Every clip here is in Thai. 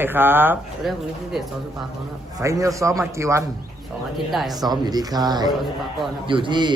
ใช่ครับเรื่องของนิสิเดชซอสุภาพรครับไฟล์นี้เราซ้อมมากี่วัน สองอาทิตย์ได้ครับซ้อมอยู่ที่ค่าย ซอสุภาพรครับอยู่ที่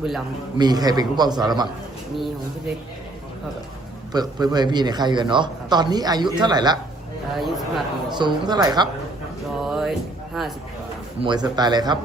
บุรีรัมย์มีใครเป็นผู้บังสอนเราบ้างมีของพี่เล็กครับเพื่อนเพื่อนเพื่อนพี่ในค่ายอยู่กันเนาะ ตอนนี้อายุเท่าไหร่ละ อายุสิบห้าปีสูงเท่าไหร่ครับ ร้อยห้าสิบมวยสไตล์อะไรครับ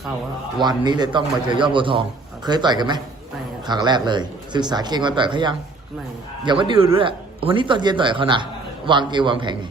เข่าครับวันนี้เลยต้องมาเจอยอดบัวทอง เคยต่อยกันไหมไม่ครับครั้งแรกเลย ศึกษาเก่งมาต่อยเขายัง ไม่ อย่าว่าดูด้วยวันนี้ตอนเย็นต่อยเขานะ วางเกมวางแผงไง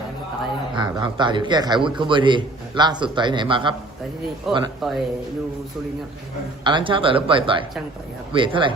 ตามสไตล์ครับอ่าตามตาอยู่แก้ไขวุฒิเขาเบอร์ทีล่าสุดต่อยไหนมาครับ ต่อยที่นี่โอ้วันนั้น ต่อยอยู่สุรินทร์ครับอันนั้นช่างต่อยแล้วปล่อยต่อยช่างต่อยครับเวทเท่าไหร่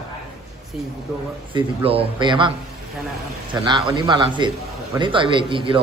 สี่กิโลครับ40โลเป็นไงบ้างชนะครับชนะวันนี้มาลังสิตวันนี้ต่อยเวทกี่กิโล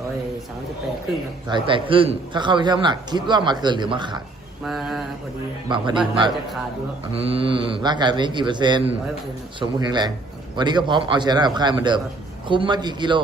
ต่อยสามสิบแปดครึ่งครับ สายแปดครึ่ง ถ้าเข้าไปชั่งน้ำหนักคิดว่ามาเกินหรือมาขาด มาพอดีมาพอดีน่มา จะขาดอยู่ครับอืมร่างกายวันนี้กี่เปอร์เซ็นต์ร้อยเปอร์เซ็นต์สมบูรณ์แข็งแรง วันนี้ก็พร้อมเอาชนะกับค่ายเหมือนเดิม คุ้มมากี่กิโล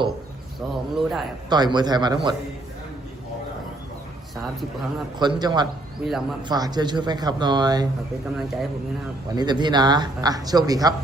สองโลได้ครับต่อยมวยไทยมาทั้งหมด สามสิบครั้งครับคนจังหวัดบุรีรัมย์ครับฝากเชิญช่วยแฟนคลับหน่อย ฝากเป็นกำลังใจให้ผมด้วยนะครับ วันนี้เต็มที่นะ อะ โชคดีครับ